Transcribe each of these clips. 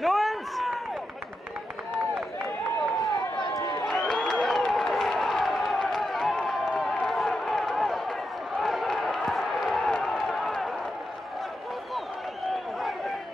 Lawrence!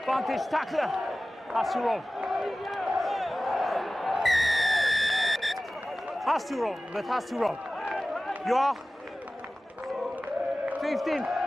Advantage tackler. Has to roll. Has roll, but. You are 15.